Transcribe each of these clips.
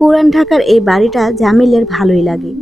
পুরান ঢাকার এই বাড়িটা জামিলের ভালোই লাগে।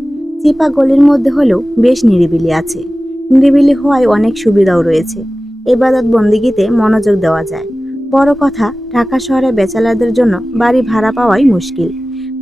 চিপা গলির মধ্যে হলেও বেশ নিরিবিলি আছে। নিরিবিলি হওয়ায় অনেক সুবিধাও রয়েছে। এবাদত বন্দিগিতে মনোযোগ দেওয়া যায়। বড় কথা, ঢাকা শহরে বেচালাদের জন্য বাড়ি ভাড়া পাওয়াই মুশকিল।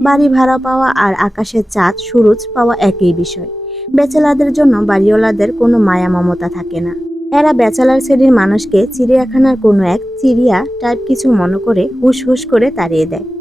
বাড়ি ভাড়া পাওয়া আর আকাশের চাঁদ, সুরজ পাওয়া একই বিষয়। বেচালাদের জন্য বাড়িওয়ালাদের কোনো মায়া মমতা থাকে না। এরা বেচালার শ্রেণির মানুষকে চিড়িয়াখানার কোনো এক চিড়িয়া টাইপ কিছু মনে করে হুশ হুশ করে তাড়িয়ে দেয়।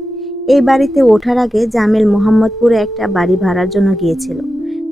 এই বাড়িতে ওঠার আগে জামিল মোহাম্মদপুরে একটা বাড়ি ভাড়ার জন্য গিয়েছিল।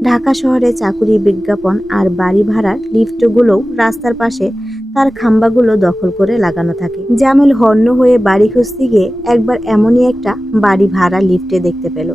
ঢাকা শহরে চাকুরি বিজ্ঞাপন আর বাড়ি ভাড়ার লিফটগুলোও রাস্তার পাশে তার খাম্বাগুলো দখল করে লাগানো থাকে। জামিল হন্য হয়ে বাড়ি খুঁজতে গিয়ে একবার এমনই একটা বাড়ি ভাড়া লিফটে দেখতে পেল।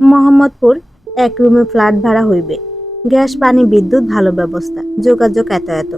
মোহাম্মদপুর, এক রুমে ফ্ল্যাট ভাড়া হইবে। গ্যাস, পানি, বিদ্যুৎ, ভালো ব্যবস্থা, যোগাযোগ এত এত।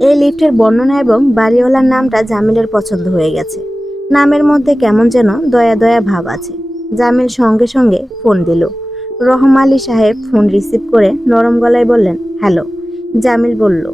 এই লিফটের বর্ণনা এবং বাড়িওয়ালার নামটা জামিলের পছন্দ হয়ে গেছে। নামের মধ্যে কেমন যেন দয়া দয়া ভাব আছে। জামিল সঙ্গে সঙ্গে ফোন দিল। রহম আলী সাহেব ফোন রিসিভ করে নরম গলায় বললেন, হ্যালো। জামিল বলল,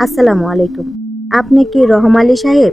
আসসালামু আলাইকুম। আপনি কি রহম আলী সাহেব?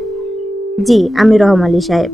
জি, আমি রহম আলী সাহেব।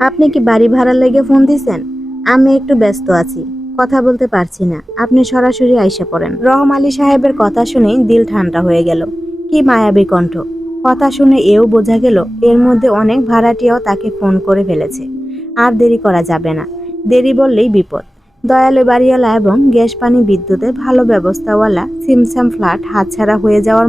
আপনি কি বাড়ি ভাড়া লেগে ফোন দিছেন? আমি একটু ব্যস্ত আছি, কথা বলতে পারছি না। আপনি সরাসরি আইসা পড়েন। রহম আলী সাহেবের কথা শুনেই দিল ঠান্ডা হয়ে গেল। কি মায়াবী কণ্ঠ। কথা শুনে এও বোঝা গেল, এর মধ্যে অনেক ভাড়াটিয়াও তাকে ফোন করে ফেলেছে। আর দেরি করা যাবে না। দেরি বললেই বিপদ। দয়ালু বাড়িওয়ালা এবং গ্যাস, পানি, বিদ্যুতের ভালো ব্যবস্থাওয়ালা সিমসাম ফ্ল্যাট হাতছাড়া হয়ে যাওয়ার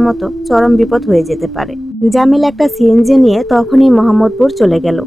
মতো চরম বিপদ হয়ে যেতে পারে। জামিল একটা সিএনজি নিয়ে তখনই মোহাম্মদপুর চলে গেল।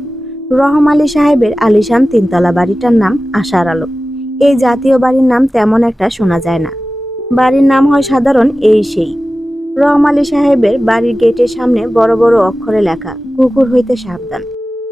রহম আলী সাহেবের আলিশান তিনতলা বাড়িটার নাম আশার আলো। এই জাতীয় বাড়ির নাম তেমন একটা শোনা যায় না। বাড়ির নাম হয় সাধারণ এই সেই। রহম আলী সাহেবের বাড়ির গেটের সামনে বড় বড় অক্ষরে লেখা, কুকুর হইতে সাবধান।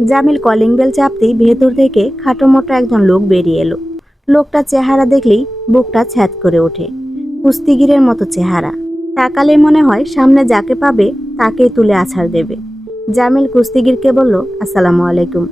জামিল কলিং বেল চাপতেই ভেতর থেকে খাটো মোটো একজন লোক বেরিয়ে এলো। লোকটা চেহারা দেখলেই বুকটা ছ্যাদ করে ওঠে। কুস্তিগিরের মতো চেহারা। তাকালে মনে হয় সামনে যাকে পাবে তাকেই তুলে আছাড় দেবে। জামিল কুস্তিগিরকে বলল, আসসালামু আলাইকুম।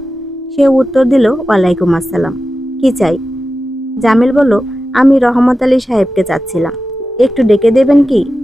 সে উত্তর দিল, ওয়ালাইকুম আসসালাম। কি চাই? জামিল বলল, আমি রহমত আলী সাহেবকে চাচ্ছিলাম। একটু ডেকে দেবেন কি?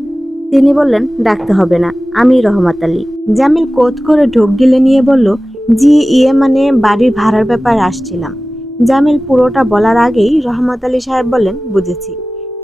তিনি বললেন, ডাকতে হবে না। আমি রহমত আলী। জামিল কোত করে ঢোক গিলে নিয়ে বলল, জি ইয়ে মানে বাড়ির ভাড়ার ব্যাপারে আসছিলাম। জামিল পুরোটা বলার আগেই রহমত আলী সাহেব বললেন, বুঝেছি।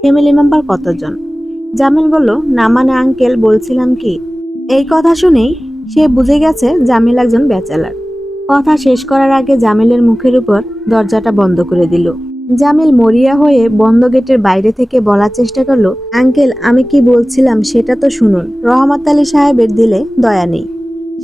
ফ্যামিলি মেম্বার কতজন? জামিল বলল, না মানে আঙ্কেল, বলছিলাম কি? এই কথা শুনেই সে বুঝে গেছে জামিল একজন ব্যাচেলার। কথা শেষ করার আগে জামিলের মুখের উপর দরজাটা বন্ধ করে দিল। জামিল মরিয়া হয়ে বন্ধ গেটের বাইরে থেকে বলার চেষ্টা করল, আঙ্কেল, আমি কি বলছিলাম সেটা তো শুনুন। রহমত আলী সাহেবের দিলে দয়া নেই।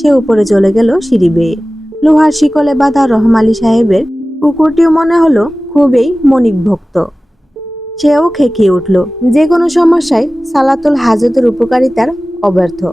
সে উপরে চলে গেল সিঁড়ি বেয়ে। লোহার শিকলে বাঁধা রহম আলী সাহেবের কুকুরটিও মনে হলো খুবই মনিক ভক্ত সেও খেকিয়ে উঠল। যে কোনো সমস্যায় সালাতুল হাজতের উপকারিতার অব্যর্থ।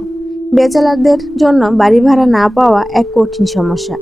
বেচালারদের জন্য বাড়ি ভাড়া না পাওয়া এক কঠিন সমস্যা।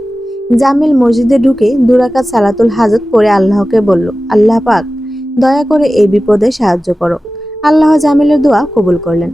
জামিল মসজিদে ঢুকে দুরাকাত সালাতুল হাজত পড়ে আল্লাহকে বলল, আল্লাহ পাক, দয়া করে এই বিপদে সাহায্য করো। আল্লাহ জামিলের দোয়া কবুল করলেন।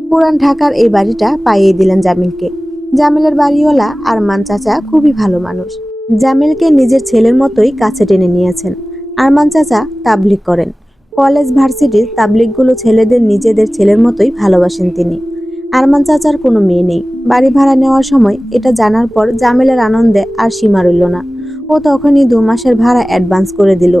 পুরান ঢাকার এই বাড়িটা পাইয়ে দিলেন জামিলকে। জামিলের বাড়িওয়ালা আরমান চাচা খুবই ভালো মানুষ। জামিলকে নিজের ছেলের মতোই কাছে টেনে নিয়েছেন। আরমান চাচা তাবলিগ করেন। কলেজ ভার্সিটির তাবলিগগুলো ছেলেদের নিজেদের ছেলের মতোই ভালোবাসেন তিনি। আরমান চাচার কোনো মেয়ে নেই। বাড়ি ভাড়া নেওয়ার সময় এটা জানার পর জামিলের আনন্দে আর সীমা রইল না। ও তখনই দু মাসের ভাড়া অ্যাডভান্স করে দিল।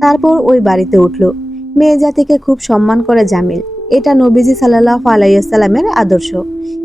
তারপর ওই বাড়িতে উঠল। মেয়ে জাতিকে খুব সম্মান করে জামিল। এটা নবীজি সাল্লাহ আলাইসাল্লামের আদর্শ।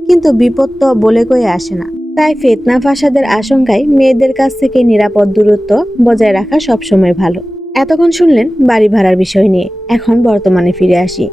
কিন্তু বিপদ তো বলে কয়ে আসে না। তাই ফেতনা ফাসাদের আশঙ্কায় মেয়েদের কাছ থেকে নিরাপদ দূরত্ব বজায় রাখা সবসময় ভালো। এতক্ষণ শুনলেন বাড়ি ভাড়ার বিষয় নিয়ে। এখন বর্তমানে ফিরে আসি।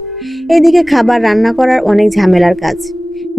এদিকে খাবার রান্না করার অনেক ঝামেলার কাজ।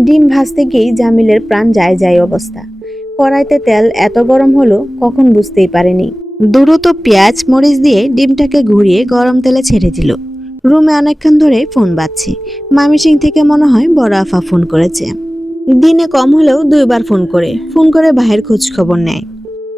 ডিম ভাজতে গিয়েই জামিলের প্রাণ যায় যায় অবস্থা। কড়াইতে তেল এত গরম হলো, কখন বুঝতেই পারেনি। দ্রুত পেঁয়াজ, মরিচ দিয়ে ডিমটাকে ঘুরিয়ে গরম তেলে ছেড়ে দিল। রুমে অনেকক্ষণ ধরে ফোন বাজছে। মামিসিং থেকে মনে হয় বড় আফা ফোন করেছে। দিনে কম হলেও দুইবার ফোন করে। ফোন করে ভাইয়ের খোঁজ খবর নেয়।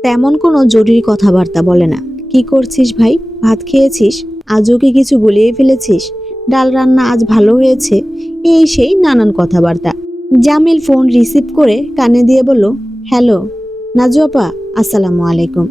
তেমন কোনো জরুরি কথাবার্তা বলে না। কি করছিস ভাই? ভাত খেয়েছিস? আজও কি কিছু গুলিয়ে ফেলেছিস? ডাল রান্না আজ ভালো হয়েছে, এই সেই নানান কথাবার্তা। জামিল ফোন রিসিভ করে কানে দিয়ে বলল, হ্যালো, নাজু আপা, আসসালামু আলাইকুম।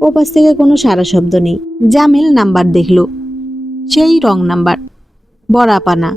ওপাশ থেকে কোনো সারা শব্দ নেই। জামিল নাম্বার দেখল, সেই রং নাম্বার। বড়াপা না,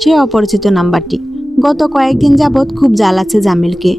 সে অপরিচিত নাম্বারটি। গত কয়েকদিন যাবৎ খুব জ্বালাচ্ছে জামিলকে।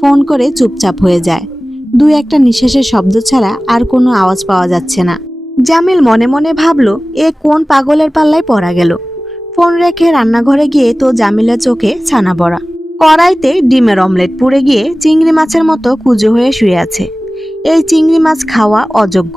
ফোন করে চুপচাপ হয়ে যায়। দুই একটা নিঃশ্বাসের শব্দ ছাড়া আর কোনো আওয়াজ পাওয়া যাচ্ছে না। জামিল মনে মনে ভাবলো, এ কোন পাগলের পাল্লায় পড়া গেল? ফোন রেখে রান্নাঘরে গিয়ে তো জামিলের চোখে ছানা পড়া। কড়াইতে ডিমের অমলেট পুড়ে গিয়ে চিংড়ি মাছের মতো কুজো হয়ে শুয়ে আছে। এই চিংড়ি মাছ খাওয়া অযোগ্য।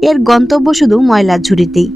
এর গন্তব্য শুধু ময়লার ঝুড়িতেই।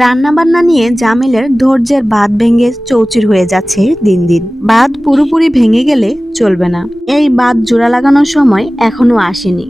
রান্নাবান্না নিয়ে জামিলের ধৈর্যের বাঁধ ভেঙে চৌচির হয়ে যাচ্ছে দিন দিন। বাঁধ পুরোপুরি ভেঙে গেলে চলবে না। এই বাঁধ জোড়া লাগানোর সময় এখনও আসেনি।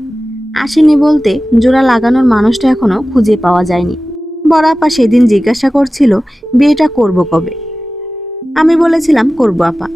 আসেনি বলতে জোড়া লাগানোর মানুষটা এখনও খুঁজে পাওয়া যায়নি। বড় আপা সেদিন জিজ্ঞাসা করছিল, বিয়েটা করব কবে? আমি বলেছিলাম, করব আপা,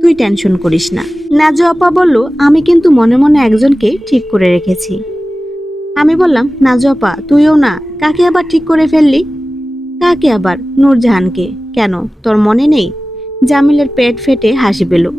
তুই টেনশন করিস না। নাজু আপা বলল, আমি কিন্তু মনে মনে একজনকে ঠিক করে রেখেছি। আমি বললাম নাজু আপা, তুইও না, কাকে আবার ঠিক করে ফেললি? কাকে আবার? নূরজাহানকে। কেন? তোর মনে নেই? জামিলের পেট ফেটে হাসি পেল।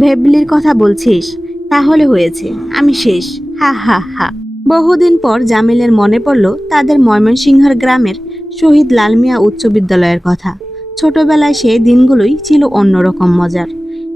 ভেবলির কথা বলছিস? তাহলে হয়েছে, আমি শেষ। হা হা হা। বহুদিন পর জামিলের মনে পড়ল তাদের ময়মনসিংহের গ্রামের শহীদ লালমিয়া উচ্চ বিদ্যালয়ের কথা। ছোটবেলায় সেই দিনগুলোই ছিল অন্যরকম মজার।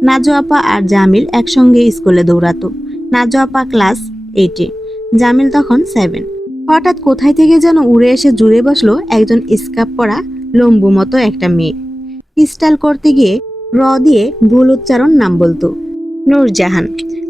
নাজু আপা আর জামিল একসঙ্গে স্কুলে দৌড়াতো। নাজু আপা ক্লাস এইটে জামিল তখন সেভেন হঠাৎ কোথায় থেকে যেন উড়ে এসে জুড়ে বসল একজন স্কার্ফ পরা লম্বু মতো একটা মেয়ে। স্টাইল করতে গিয়ে র দিয়ে ভুল উচ্চারণ নাম বলতো। নূরজাহান,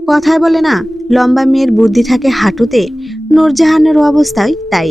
কথায় বলে না লম্বা মেয়ের বুদ্ধি থাকে হাঁটুতে, নূরজাহানের অবস্থায় তাই।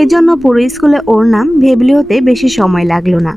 এই জন্য পুরো স্কুলে ওর নাম ভেবলি হতে বেশি সময় লাগল না।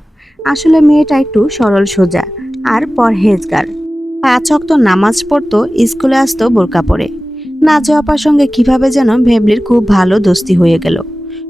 আসলে মেয়েটা একটু সরল সোজা আর পরহেজগার। পাঁচ অক্ত নামাজ পড়তো, স্কুলে আসতো বোরকা পরে। নাজো আপার সঙ্গে কীভাবে যেন ভেবলির খুব ভালো দোস্তি হয়ে গেল।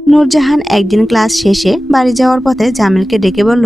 নূরজাহান একদিন ক্লাস শেষে বাড়ি যাওয়ার পথে জামিলকে ডেকে বলল,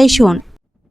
এই শোন,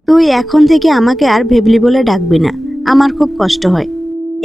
তুই এখন থেকে আমাকে আর ভেবলি বলে ডাকবি না। আমার খুব কষ্ট হয়।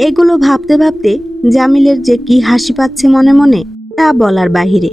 এগুলো ভাবতে ভাবতে জামিলের যে কি হাসি পাচ্ছে মনে মনে তা বলার বাহিরে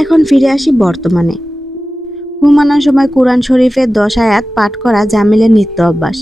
এখন ফিরে আসি বর্তমানে। ঘুমানোর সময় কোরআন শরীফের দশ আয়াত পাঠ করা জামিলের নিত্য অভ্যাস।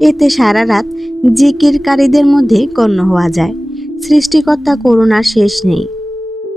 এতে সারা রাত জিকিরকারীদের মধ্যে গণ্য হওয়া যায়। সৃষ্টিকর্তা করুণার শেষ নেই।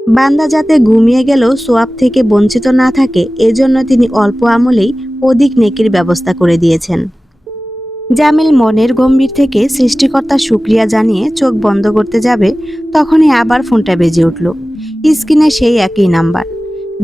বান্দা যাতে ঘুমিয়ে গেলেও সোয়াব থেকে বঞ্চিত না থাকে, এজন্য তিনি অল্প আমলেই অধিক নেকির ব্যবস্থা করে দিয়েছেন। জামিল মনের গম্ভীর থেকে সৃষ্টিকর্তার শুক্রিয়া জানিয়ে চোখ বন্ধ করতে যাবে, তখনই আবার ফোনটা বেজে উঠল। স্ক্রিনে সেই একই নাম্বার।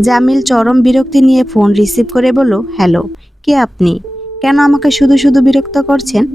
জামিল চরম বিরক্তি নিয়ে ফোন রিসিভ করে বলল, হ্যালো, কে আপনি? কেন আমাকে শুধু শুধু বিরক্ত করছেন?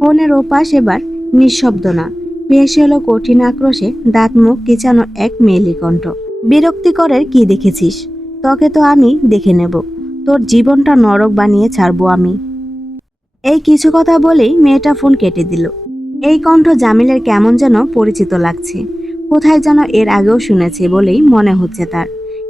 ফোনের ওপাশ এবার নিঃশব্দ না। ভেসে এলো কঠিন আক্রোশে দাঁত মুখ কিচানো এক মেয়েলি কণ্ঠ। বিরক্তিকরের কি দেখেছিস? তোকে তো আমি দেখে নেব। তোর জীবনটা নরক বানিয়ে ছাড়বো আমি। এই কিছু কথা বলেই মেয়েটা ফোন কেটে দিল। এই কণ্ঠ জামিলের কেমন যেন পরিচিত লাগছে। কোথায় যেন এর আগেও শুনেছে বলেই মনে হচ্ছে তার।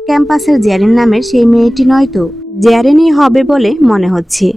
ক্যাম্পাসের জ্যারিন নামের সেই মেয়েটি নয়তো জ্যারিনই হবে বলে মনে হচ্ছে।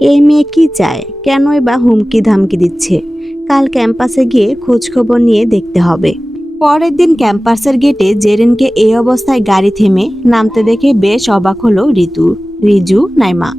এই মেয়ে কি চায়? কেনই বা হুমকি ধামকি দিচ্ছে? কাল ক্যাম্পাসে গিয়ে খোঁজখবর নিয়ে দেখতে হবে। পরের দিন ক্যাম্পাসের গেটে জেরিনকে এই অবস্থায় গাড়ি থেমে নামতে দেখে বেশ অবাক হলো ঋতু রিজু, নাইমা।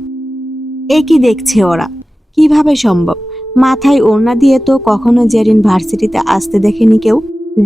এ কি দেখছে ওরা? কীভাবে সম্ভব? মাথায় ওড়না দিয়ে তো কখনো জেরিন ভার্সিটিতে আসতে দেখেনি কেউ।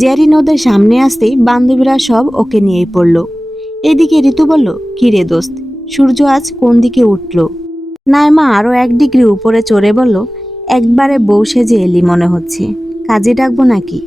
জেরিন ওদের সামনে আসতেই বান্ধবীরা সব ওকে নিয়েই পড়ল। এদিকে ঋতু বলল কি রে দোস্ত, সূর্য আজ কোন দিকে উঠল? নাইমা আরও এক ডিগ্রি উপরে চড়ে বলল, একবারে বউ সেজে এলি মনে হচ্ছে। কাজে ডাকবো নাকি?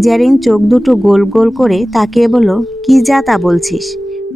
জেরিন চোখ দুটো গোল গোল করে তাকিয়ে বলল, কি যা তা বলছিস?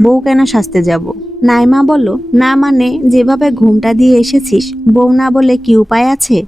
বউ কেন সাজতে যাব? নাইমা বলল, না মানে যেভাবে ঘুমটা দিয়ে এসেছিস, বউ না বলে কি উপায় আছে?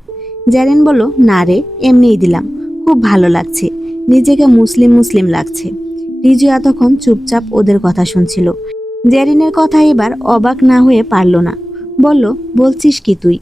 জেরিন বলল, না রে, এমনিই দিলাম। খুব ভালো লাগছে। নিজেকে মুসলিম মুসলিম লাগছে। রিজু এতক্ষণ চুপচাপ ওদের কথা শুনছিল। জেরিনের কথা এবার অবাক না হয়ে পারল না। বলল, বলছিস কি তুই?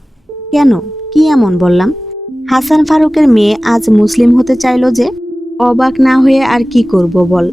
কেন? কি এমন বললাম? হাসান ফারুকের মেয়ে আজ মুসলিম হতে চাইলো যে? অবাক না হয়ে আর কি করব বল?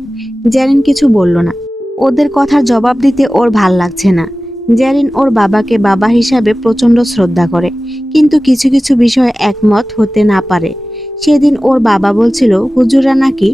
জেরিন কিছু বলল না। ওদের কথার জবাব দিতে ওর ভালো লাগছে না। জেরিন ওর বাবাকে বাবা হিসাবে প্রচণ্ড শ্রদ্ধা করে, কিন্তু কিছু কিছু বিষয়ে একমত হতে না পারে। সেদিন ওর বাবা বলছিল, হুজুরা নাকি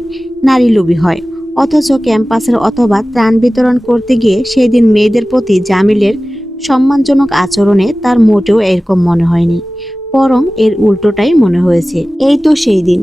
নারী লোভী হয়, অথচ ক্যাম্পাসের অথবা ত্রাণ বিতরণ করতে গিয়ে সেদিন মেয়েদের প্রতি জামিলের সম্মানজনক আচরণে তার মোটেও এরকম মনে হয়নি, বরং এর উল্টোটাই মনে হয়েছে। এই তো সেই দিন।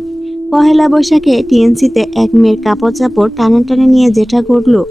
পহেলা বৈশাখে টিএনসিতে এক মেয়ের কাপড় চাপড় টানাটানি নিয়ে যেটা ঘটলো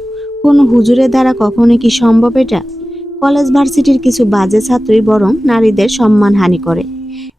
কোনো হুজুরের দ্বারা কখনো কি সম্ভব এটা? কলেজ ভার্সিটির কিছু বাজে ছাত্রই বরং নারীদের সম্মান হানি করে।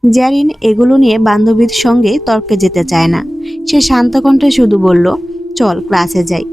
জ্যারিন এগুলো নিয়ে বান্ধবীর সঙ্গে তর্কে যেতে চায় না। সে শান্ত কণ্ঠে শুধু বলল, চল ক্লাসে যাই।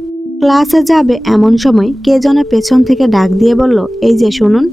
ক্লাসে যাবে এমন সময় কে যেন পেছন থেকে ডাক দিয়ে বলল, এই যে শুনুন।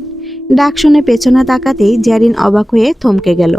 ডাক শুনে পেছনে তাকাতেই জ্যারিন অবাক হয়ে থমকে গেল।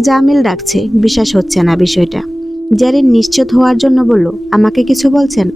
জামিল ডাকছে, বিশ্বাস হচ্ছে না বিষয়টা। জ্যারিন নিশ্চিত হওয়ার জন্য বলল, আমাকে কিছু বলছেন?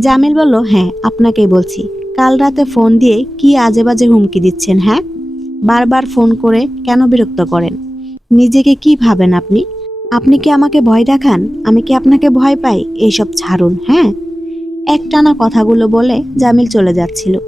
জামিল বলল হ্যাঁ আপনাকেই বলছি। কাল রাতে ফোন দিয়ে কি আজে বাজে হুমকি দিচ্ছেন হ্যাঁ? বারবার ফোন করে কেন বিরক্ত করেন? নিজেকে কি ভাবেন আপনি? আপনি কি আমাকে ভয় দেখান? আমি কি আপনাকে ভয় পাই? এইসব ছাড়ুন হ্যাঁ? একটানা কথাগুলো বলে জামিল চলে যাচ্ছিল।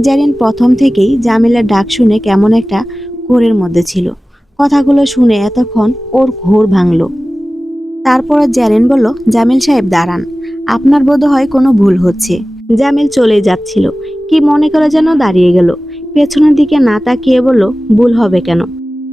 জেরিন প্রথম থেকেই জামিলের ডাক শুনে কেমন একটা ঘোরের মধ্যে ছিল। কথাগুলো শুনে এতক্ষণ ওর ঘোর ভাঙল। তারপর জেরিন বলল, জামিল সাহেব, দাঁড়ান। আপনার বোধ হয় কোনো ভুল হচ্ছে। জামিল চলে যাচ্ছিল। কি মনে করে যেন দাঁড়িয়ে গেল। পেছনের দিকে না তাকিয়ে বলল, ভুল হবে কেন?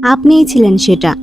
আপনিই ছিলেন সেটা।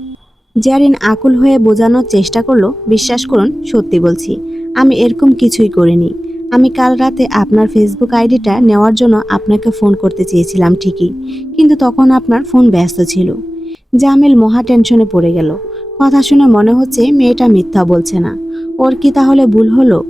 জ্যারিন আকুল হয়ে বোঝানোর চেষ্টা করল, বিশ্বাস করুন, সত্যি বলছি, আমি এরকম কিছুই করিনি। আমি কাল রাতে আপনার ফেসবুক আইডিটা নেওয়ার জন্য আপনাকে ফোন করতে চেয়েছিলাম ঠিকই, কিন্তু তখন আপনার ফোন ব্যস্ত ছিল। জামিল মহা টেনশনে পড়ে গেল। কথা শুনে মনে হচ্ছে মেয়েটা মিথ্যা বলছে না। ওর কি তাহলে ভুল হলো?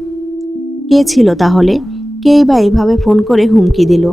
কে ছিল তাহলে? কেই বা এইভাবে ফোন করে হুমকি দিল?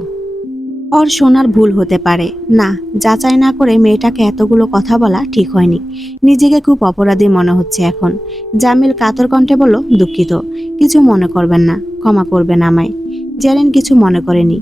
ওর শোনার ভুল হতে পারে। না, যাচাই না করে মেয়েটাকে এতগুলো কথা বলা ঠিক হয়নি। নিজেকে খুব অপরাধী মনে হচ্ছে এখন। জামিল কাতর কণ্ঠে বলল, দুঃখিত। কিছু মনে করবেন না, ক্ষমা করবেন আমায়। জেরেন কিছু মনে করেনি।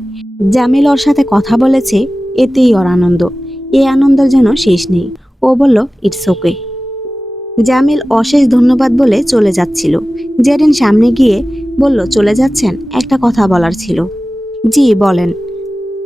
জামিল ওর সাথে কথা বলেছে, এতেই ওর আনন্দ। এ আনন্দের যেন শেষ নেই। ও বলল, ইটস ওকে। জামিল অশেষ ধন্যবাদ বলে চলে যাচ্ছিল। জেরিন সামনে গিয়ে বলল, চলে যাচ্ছেন? একটা কথা বলার ছিল। জি, বলেন।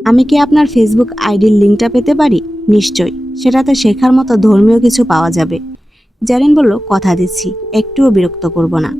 আমি কি আপনার ফেসবুক আইডির লিঙ্কটা পেতে পারি? নিশ্চয় সেটাতে শেখার মতো ধর্মীয় কিছু পাওয়া যাবে। জারিন বলল, কথা দিচ্ছি, একটুও বিরক্ত করব না।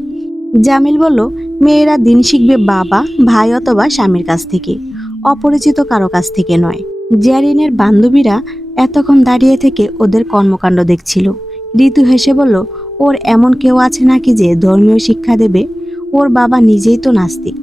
জামিল বলল, মেয়েরা দিন শিখবে বাবা, ভাই অথবা স্বামীর কাছ থেকে। অপরিচিত কারও কাছ থেকে নয়। জারিনের বান্ধবীরা এতক্ষণ দাঁড়িয়ে থেকে ওদের কর্মকাণ্ড দেখছিল। ঋতু হেসে বলল, ওর এমন কেউ আছে নাকি যে ধর্মীয় শিক্ষা দেবে? ওর বাবা নিজেই তো নাস্তিক।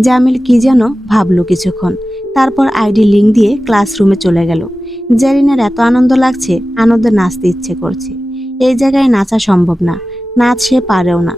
জামিল কি যেন ভাবলো কিছুক্ষণ। তারপর আইডি লিঙ্ক দিয়ে ক্লাসরুমে চলে গেল। জেরিনের এত আনন্দ লাগছে, আনন্দে নাচতে ইচ্ছে করছে। এই জায়গায় নাচা সম্ভব না, নাচ সে পারেও না।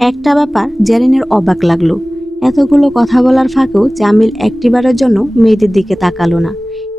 একটা ব্যাপার জেরিনের অবাক লাগল। এতগুলো কথা বলার ফাঁকেও জামিল একটিবারের জন্য মেয়েদের দিকে তাকালো না।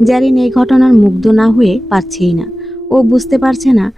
জেরিন এই ঘটনার মুগ্ধ না হয়ে পারছেই না। ও বুঝতে পারছে না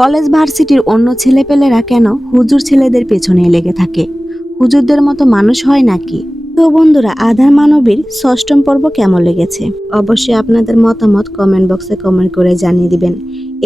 কলেজ ভার্সিটির অন্য ছেলেপেলেরা কেন হুজুর ছেলেদের পেছনে লেগে থাকে? হুজুরদের মতো মানুষ হয় নাকি? তো বন্ধুরা, আধার মানবীর ষষ্ঠম পর্ব কেমন লেগেছে? অবশ্যই আপনাদের মতামত কমেন্ট বক্সে কমেন্ট করে জানিয়ে দিবেন।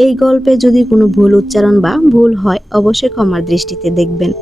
এই গল্পে যদি কোনো ভুল উচ্চারণ বা ভুল হয়, অবশ্যই ক্ষমার দৃষ্টিতে দেখবেন।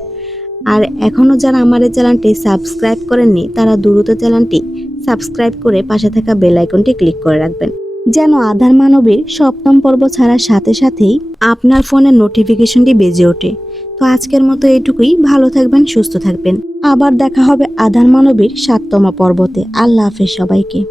আর এখনও যারা আমার এই চ্যানেলটি সাবস্ক্রাইব করেননি, তারা দ্রুত চ্যানেলটি সাবস্ক্রাইব করে পাশে থাকা বেল আইকনটি ক্লিক করে রাখবেন। যেন আধার মানবের সপ্তম পর্ব ছাড়ার সাথে সাথেই আপনার ফোনের নোটিফিকেশনটি বেজে ওঠে। তো আজকের মতো এইটুকুই ভালো থাকবেন, সুস্থ থাকবেন। আবার দেখা হবে আধার মানবের সাততম পর্বতে। আল্লাহ হাফেজ সবাইকে।